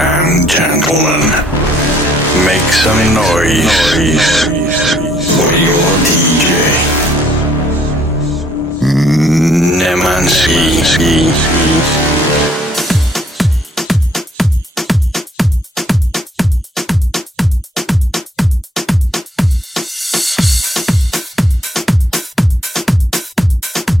and gentlemen, make some noise for your DJ. Nemansky.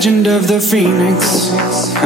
legend of the phoenix.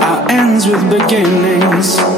Our ends with beginnings.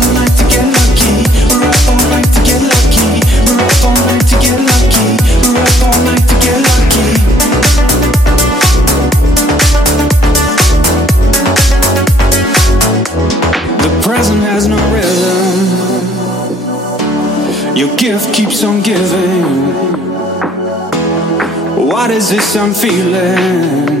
this I'm feeling.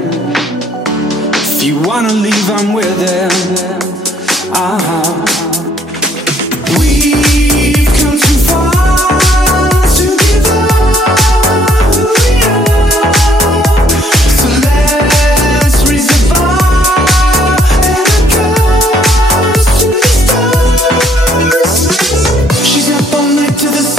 If you wanna leave, I'm with it. Ah.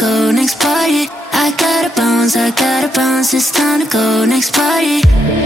Go next party. I gotta bounce, I gotta bounce, it's time to go next party.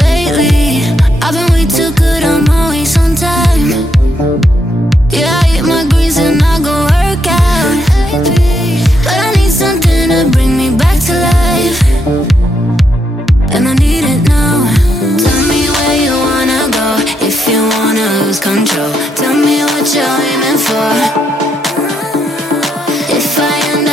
Lately, I've been way too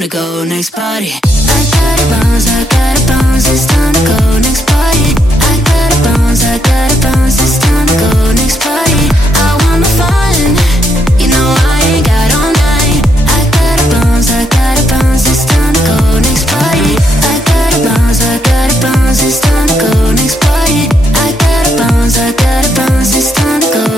time to go next party. I gotta bounce, I gotta bounce, it's time to go next party. I gotta bounce, I gotta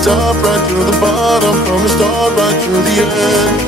the top, right through the bottom, from the start right through the end.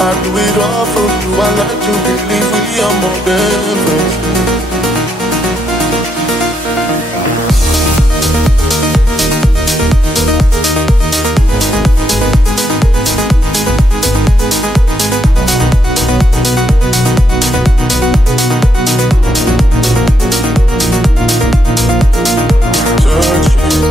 I do it all for you, I like to believe we are more than friends.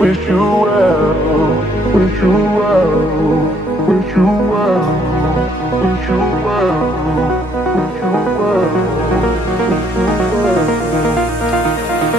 wish you well, wish you well, wish you well, wish you well, wish you well.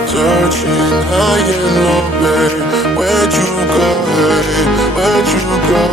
Searching high and low, babe. Where'd you go? Hey, where'd you go?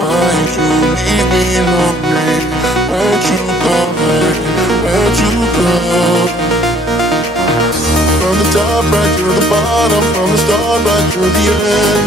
Why'd you leave me lonely? Where'd you go? Hey, where'd you go? through the bottom, from the start right through the end.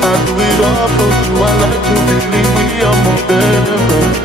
I oh, do it all for you, I like to believe we are more than friends.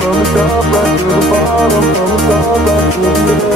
From the start, right to the bottom, from the start right to the end.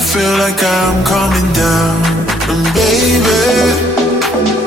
Feel like I'm coming down. And baby,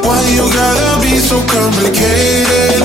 why you gotta be so complicated?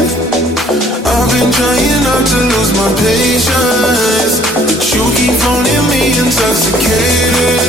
I've been trying not to lose my patience, but you keep phoning me intoxicated.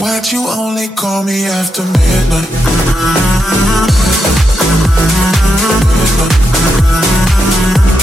Why'd you only call me after midnight?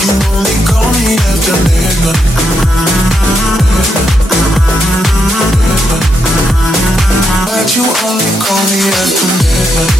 You only call me after midnight. You only call me after midnight?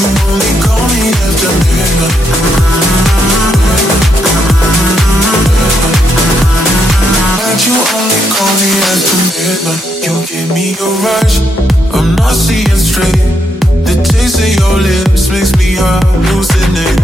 You only call me after midnight. Why'd you only call me after midnight? You give me a rush, I'm not seeing straight. The taste of your lips makes me hallucinate.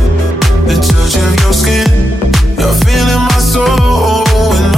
The touch of your skin, you're feeling my soul.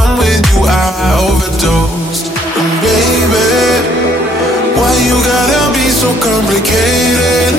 I'm with you, I overdose. And baby, why you gotta be so complicated?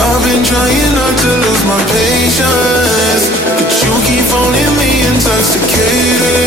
I've been trying not to lose my patience, but you keep phoning me intoxicated.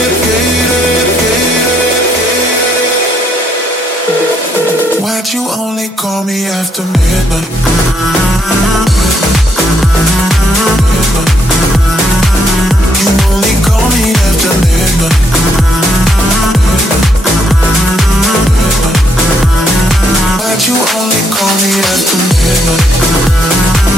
Why'd you only call me after midnight?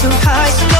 too high.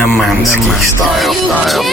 Nemansky style. style.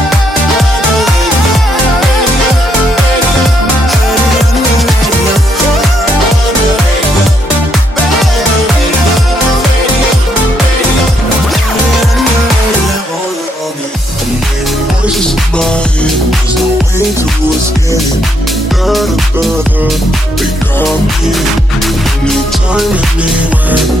Anytime, anywhere.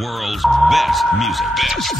world's best music. Best.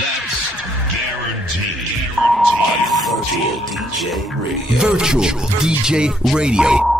That's guaranteed. guaranteed. On Virtual DJ Radio. Virtual, Virtual DJ Radio.